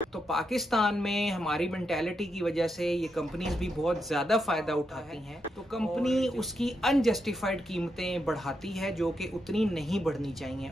तो पाकिस्तान में हमारी मेंटेलिटी की वजह से ये कंपनीज़ भी बहुत ज़्यादा फ़ायदा उठाती हैं। तो कंपनी उसकी अनजस्टिफाइड कीमतें बढ़ाती है जो कि उतनी नहीं बढ़नी चाहिए।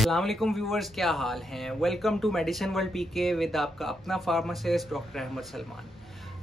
अल्लाम व्यूवर्स क्या हाल हैं? Welcome to medicine world PK with आपका अपना pharmacist doctor Ahmed Salman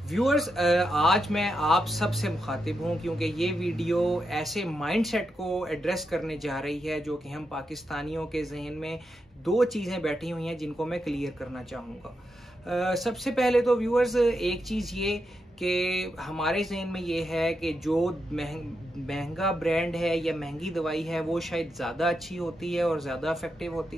viewers आज मैं आप सबसे मुखातिब हूँ क्योंकि ये वीडियो ऐसे माइंडसेट को एड्रेस करने जा रही है जो कि हम पाकिस्तानियों के जहन में दो चीज़ें बैठी हुई हैं जिनको मैं क्लियर करना चाहूँगा। सबसे पहले तो व्यूअर्स एक चीज़ ये कि हमारे जहन में ये है कि जो महँगा ब्रांड है या महँगी दवाई है, वो शायद ज़्यादा अच्छी होती है और ज़्यादा इफ़ेक्टिव होती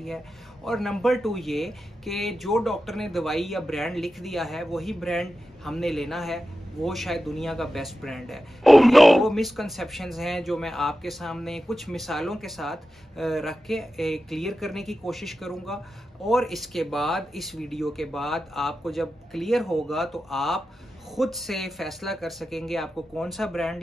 है। और नंबर टू ये कि जो डॉक्टर ने दवाई या ब्रांड लिख दिया है, वही ब्रांड हमने लेना है वो शायद दुनिया का बेस्ट ब्रांड है। Oh, no. वो मिसकनसेप्शन हैं जो मैं आपके सामने कुछ मिसालों के साथ रख के क्लियर करने की कोशिश करूँगा। और इसके बाद इस वीडियो के बाद आपको जब क्लियर होगा तो आप खुद से फैसला कर सकेंगे आपको कौन सा ब्रांड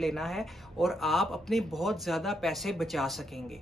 लेना है और आप अपने बहुत ज़्यादा पैसे बचा सकेंगे।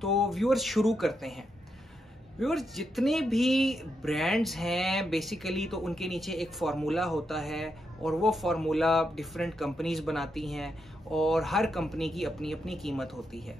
तो व्यूअर्स शुरू करते हैं। व्यूअर्स जितने भी ब्रांड्स हैं बेसिकली तो उनके नीचे एक फार्मूला होता है और वो फार्मूला डिफरेंट कंपनीज़ बनाती हैं और हर कंपनी की अपनी अपनी कीमत होती है।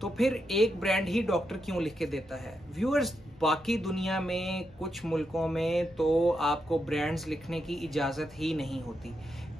तो फिर एक ब्रांड ही डॉक्टर क्यों लिख के देता है? व्यूअर्स बाकी दुनिया में कुछ मुल्कों में तो आपको ब्रांड्स लिखने की इजाज़त ही नहीं होती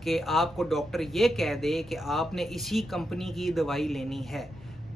कि आपको डॉक्टर ये कह दे कि आपने इसी कंपनी की दवाई लेनी है।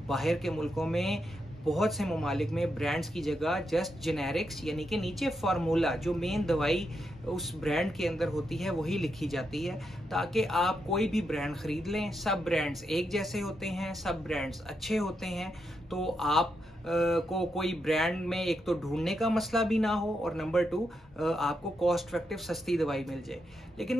बाहर के मुल्कों में बहुत से ममालिक में ब्रांड्स की जगह जस्ट जेनेरिक्स यानी कि नीचे फार्मूला जो मेन दवाई उस ब्रांड के अंदर होती है, वही लिखी जाती है, ताकि आप कोई भी ब्रांड खरीद लें। सब ब्रांड्स एक जैसे होते हैं, सब ब्रांड्स अच्छे होते हैं तो आप को कोई ब्रांड में एक तो ढूँढने का मसला भी ना हो, और नंबर टू आपको कॉस्ट इफ़ेक्टिव सस्ती दवाई मिल जाए। लेकिन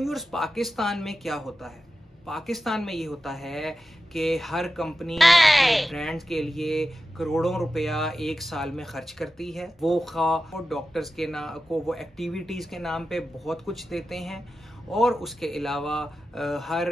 व्यूर्स पाकिस्तान में क्या होता है? पाकिस्तान में ये होता है कि हर कंपनी ब्रांड के लिए करोड़ों रुपया एक साल में खर्च करती है। वो खा वो डॉक्टर्स के नाम को वो एक्टिविटीज़ के नाम पे बहुत कुछ देते हैं। और उसके अलावा हर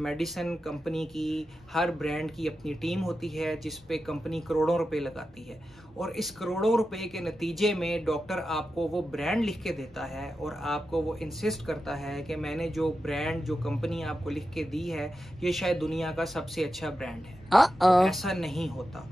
मेडिसिन कंपनी की हर ब्रांड की अपनी टीम होती है जिस पे कंपनी करोड़ों रुपए लगाती है। और इस करोड़ों रुपए के नतीजे में डॉक्टर आपको वो ब्रांड लिख के देता है और आपको वो इंसिस्ट करता है कि मैंने जो ब्रांड जो कंपनी आपको लिख के दी है ये शायद दुनिया का सबसे अच्छा ब्रांड है। तो ऐसा नहीं होता।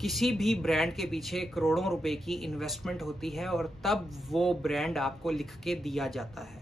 किसी भी ब्रांड के पीछे करोड़ों रुपए की इन्वेस्टमेंट होती है और तब वो ब्रांड आपको लिख के दिया जाता है।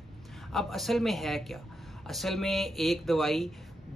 अब असल में है क्या? असल में एक दवाई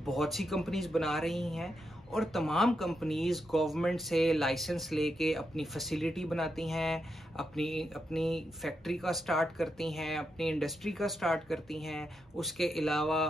बहुत सी कंपनीज़ बना रही हैं और तमाम कंपनीज़ गवर्नमेंट से लाइसेंस लेके अपनी फैसिलिटी बनाती हैं, अपनी अपनी फैक्ट्री का स्टार्ट करती हैं, अपनी इंडस्ट्री का स्टार्ट करती हैं। उसके अलावा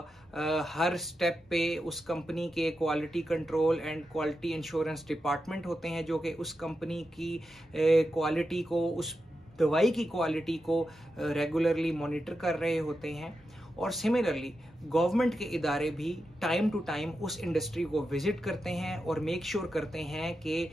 हर स्टेप पे उस कंपनी के quality control and quality insurance department होते हैं जो कि उस कंपनी की क्वालिटी को उस दवाई की क्वालिटी को रेगुलरली मॉनिटर कर रहे होते हैं। और सिमिलरली गवर्नमेंट के इदारे भी टाइम टू टाइम उस इंडस्ट्री को विज़िट करते हैं और मेक श्योर sure करते हैं कि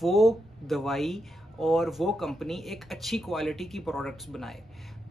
वो दवाई और वो कंपनी एक अच्छी क्वालिटी की प्रोडक्ट्स बनाए।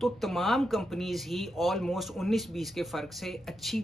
तो तमाम कंपनीज़ ही ऑलमोस्ट 19-20 के फ़र्क से अच्छी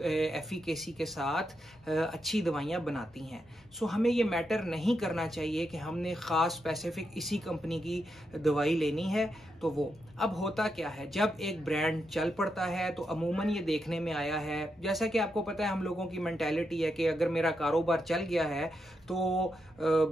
एफिकेसी के साथ अच्छी दवाइयाँ बनाती हैं। सो हमें ये मैटर नहीं करना चाहिए कि हमने ख़ास स्पेसिफिक इसी कंपनी की दवाई लेनी है तो वो। अब होता क्या है? जब एक ब्रांड चल पड़ता है तो अमूमन ये देखने में आया है। जैसा कि आपको पता है हम लोगों की मैंटेलिटी है कि अगर मेरा कारोबार चल गया है तो आ,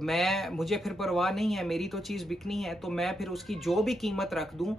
मैं मुझे फिर परवाह नहीं है मेरी तो चीज़ बिकनी है तो मैं फिर उसकी जो भी कीमत रख दूँ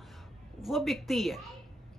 वो बिकती है।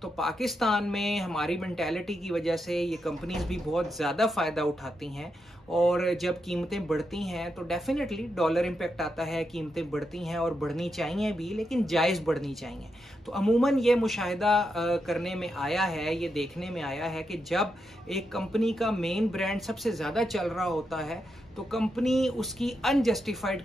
तो पाकिस्तान में हमारी मैंटेलिटी की वजह से ये कंपनीज़ भी बहुत ज़्यादा फ़ायदा उठाती हैं। और जब कीमतें बढ़ती हैं तो डेफिनेटली डॉलर इम्पेक्ट आता है, कीमतें बढ़ती हैं और बढ़नी चाहिए भी, लेकिन जायज़ बढ़नी चाहिए। तो अमूमन ये मुशाहिदा करने में आया है, ये देखने में आया है कि जब एक कंपनी का मेन ब्रांड सबसे ज़्यादा चल रहा होता है तो कंपनी उसकी अनजस्टिफाइड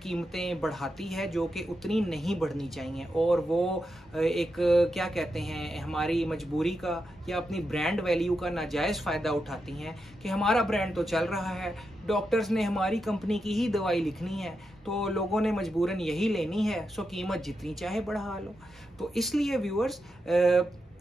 कीमतें बढ़ाती है, जो कि उतनी नहीं बढ़नी चाहिए। और वो एक, क्या कहते हैं, हमारी मजबूरी का या अपनी ब्रांड वैल्यू का नाजायज़ फ़ायदा उठाती हैं कि हमारा ब्रांड तो चल रहा है डॉक्टर्स ने हमारी कंपनी की ही दवाई लिखनी है तो लोगों ने मजबूरन यही लेनी है, सो कीमत जितनी चाहे बढ़ा लो। तो इसलिए व्यूअर्स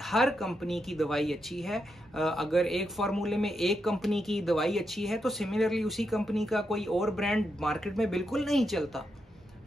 हर कंपनी की दवाई अच्छी है। अगर एक फार्मूले में एक कंपनी की दवाई अच्छी है तो सिमिलरली उसी कंपनी का कोई और ब्रांड मार्केट में बिल्कुल नहीं चलता।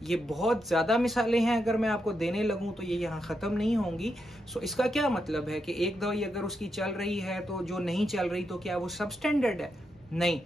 ये बहुत ज़्यादा मिसालें हैं अगर मैं आपको देने लगूं तो ये यहाँ ख़त्म नहीं होंगी। सो इसका क्या मतलब है कि एक दवाई अगर उसकी चल रही है तो जो नहीं चल रही तो क्या वो सब स्टैंडर्ड है? नहीं।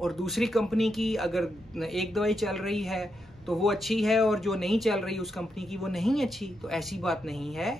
और दूसरी कंपनी की अगर एक दवाई चल रही है तो वो अच्छी है और जो नहीं चल रही उस कंपनी की वो नहीं अच्छी। तो ऐसी बात नहीं है।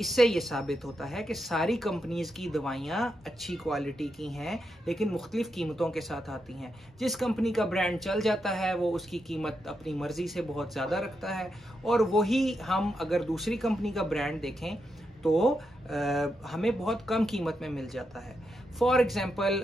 इससे ये साबित होता है कि सारी कंपनीज़ की दवाइयाँ अच्छी क्वालिटी की हैं लेकिन मुख्तलिफ़ कीमतों के साथ आती हैं। जिस कंपनी का ब्रांड चल जाता है वो उसकी कीमत अपनी मर्ज़ी से बहुत ज़्यादा रखता है। और वही हम अगर दूसरी कंपनी का ब्रांड देखें तो आ, हमें बहुत कम कीमत में मिल जाता है। फॉर एग्ज़ाम्पल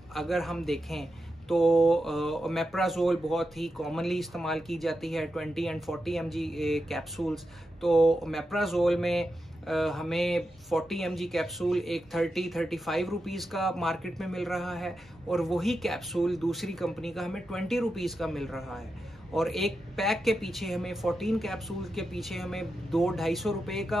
अगर हम देखें तो मेप्राजोल बहुत ही कॉमनली इस्तेमाल की जाती है 20 एंड 40 एम जी कैप्सूल्स तो मेप्राजोल में uh, हमें 40 एम जी कैप्सूल एक 30 35 रुपीज़ का मार्केट में मिल रहा है और वही कैप्सूल दूसरी कंपनी का हमें 20 रुपीज़ का मिल रहा है। और एक पैक के पीछे हमें 14 कैप्सूल के पीछे हमें दो ढाई सौ रुपये का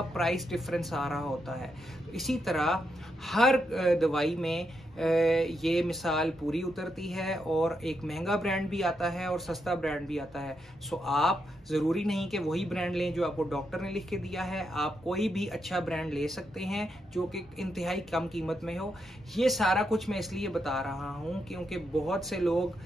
प्राइस डिफरेंस आ रहा होता है। तो इसी तरह हर दवाई में ये मिसाल पूरी उतरती है और एक महँगा ब्रांड भी आता है और सस्ता ब्रांड भी आता है। सो आप ज़रूरी नहीं कि वही ब्रांड लें जो आपको डॉक्टर ने लिख के दिया है। आप कोई भी अच्छा ब्रांड ले सकते हैं जो कि इंतहाई कम कीमत में हो। ये सारा कुछ मैं इसलिए बता रहा हूँ क्योंकि बहुत से लोग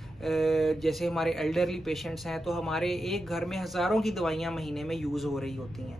जैसे हमारे एल्डरली पेशेंट्स हैं तो हमारे एक घर में हज़ारों की दवाइयाँ महीने में यूज़ हो रही होती हैं।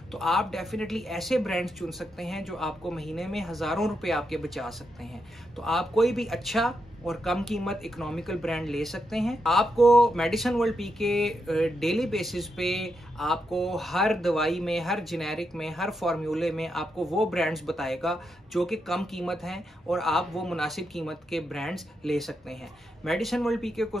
तो आप डेफिनेटली ऐसे ब्रांड्स चुन सकते हैं जो आपको महीने में हज़ारों रुपए आपके बचा सकते हैं। तो आप कोई भी अच्छा और कम कीमत इकोनॉमिकल ब्रांड ले सकते हैं। आपको medicine world P K daily basis पे आपको हर दवाई में, हर जेनेरिक में, हर फार्मूले में आपको वो ब्रांड्स बताएगा जो कि कम कीमत हैं और आप वो मुनासिब कीमत के ब्रांड्स ले सकते हैं। मेडिसिन वर्ल्ड पीके को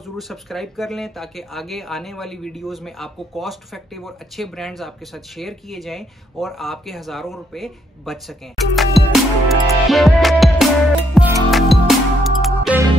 ज़रूर सब्सक्राइब कर लें ताकि आगे आने वाली वीडियोस में आपको कॉस्ट इफ़ेक्टिव और अच्छे ब्रांड्स आपके साथ शेयर किए जाएँ और आपके हज़ारों रुपए बच सकें।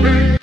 Thank you.